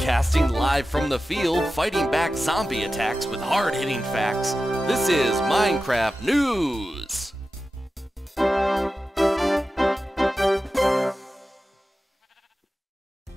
Broadcasting live from the field, fighting back zombie attacks with hard-hitting facts. This is Minecraft News.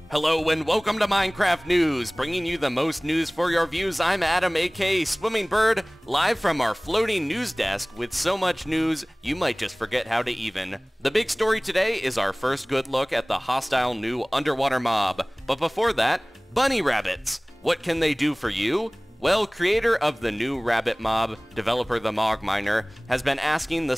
Hello and welcome to Minecraft News, bringing you the most news for your views. I'm Adam, aka Swimming Bird, live from our floating news desk with so much news you might just forget how to even. The big story today is our first good look at the hostile new underwater mob. But before that, bunny rabbits. What can they do for you? Well, creator of the new rabbit mob, developer The Mog Miner, has been asking the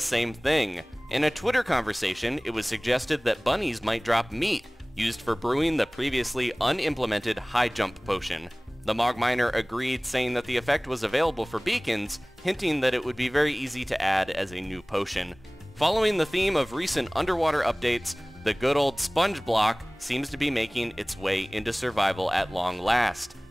same thing. In a Twitter conversation, it was suggested that bunnies might drop meat used for brewing the previously unimplemented high jump potion. The Mog Miner agreed, saying that the effect was available for beacons, hinting that it would be very easy to add as a new potion. Following the theme of recent underwater updates, the good old sponge block seems to be making its way into survival at long last,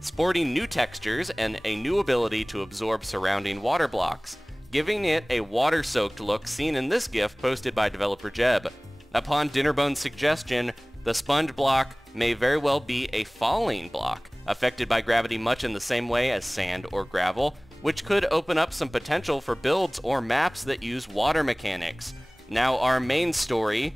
sporting new textures and a new ability to absorb surrounding water blocks, giving it a water-soaked look seen in this GIF posted by developer Jeb. Upon Dinnerbone's suggestion, the sponge block may very well be a falling block, affected by gravity much in the same way as sand or gravel, which could open up some potential for builds or maps that use water mechanics. Now our main story,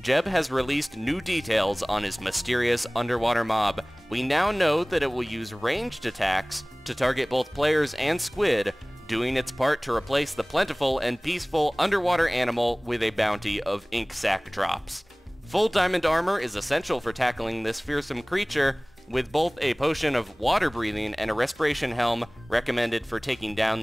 Jeb has released new details on his mysterious underwater mob. We now know that it will use ranged attacks to target both players and squid, doing its part to replace the plentiful and peaceful underwater animal with a bounty of ink sac drops. Full diamond armor is essential for tackling this fearsome creature, with both a potion of water breathing and a respiration helm recommended for taking down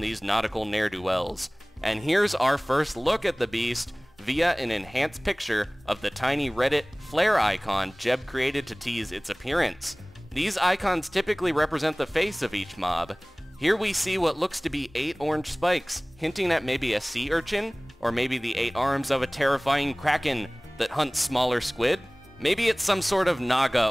these nautical ne'er-do-wells. And here's our first look at the beast via an enhanced picture of the tiny Reddit flair icon Jeb created to tease its appearance. These icons typically represent the face of each mob. Here we see what looks to be eight orange spikes, hinting at maybe a sea urchin, or maybe the eight arms of a terrifying kraken that hunts smaller squid? Maybe it's some sort of naga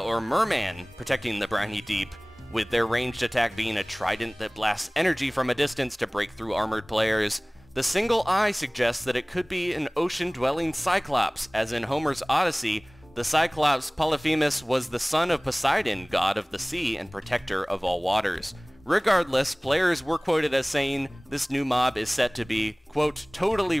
or merman protecting the briny deep, with their ranged attack being a trident that blasts energy from a distance to break through armored players. The single eye suggests that it could be an ocean-dwelling Cyclops, as in Homer's Odyssey, the Cyclops Polyphemus was the son of Poseidon, god of the sea and protector of all waters. Regardless, players were quoted as saying, this new mob is set to be, quote, totally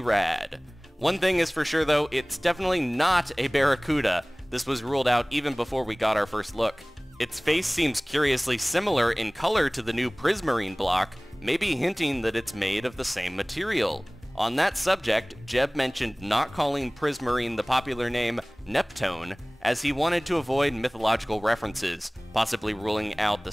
rad. One thing is for sure though, it's definitely not a Barracuda. This was ruled out even before we got our first look. Its face seems curiously similar in color to the new Prismarine block, maybe hinting that it's made of the same material. On that subject, Jeb mentioned not calling Prismarine the popular name Neptune, as he wanted to avoid mythological references, possibly ruling out the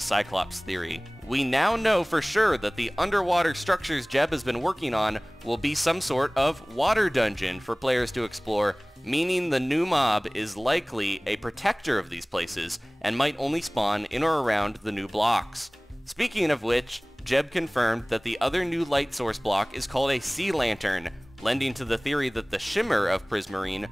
Cyclops theory. We now know for sure that the underwater structures Jeb has been working on will be some sort of water dungeon for players to explore, meaning the new mob is likely a protector of these places and might only spawn in or around the new blocks. Speaking of which, Jeb confirmed that the other new light source block is called a sea lantern, lending to the theory that the shimmer of Prismarine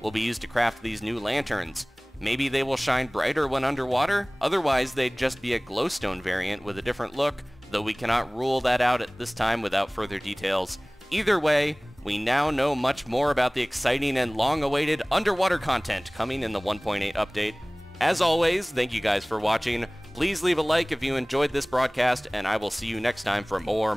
will be used to craft these new lanterns. Maybe they will shine brighter when underwater, otherwise they'd just be a glowstone variant with a different look, though we cannot rule that out at this time without further details. Either way, we now know much more about the exciting and long-awaited underwater content coming in the 1.8 update. As always, thank you guys for watching. Please leave a like if you enjoyed this broadcast, and I will see you next time for more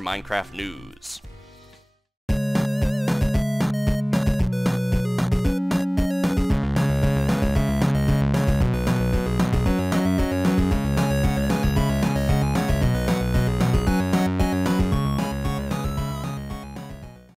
Minecraft news.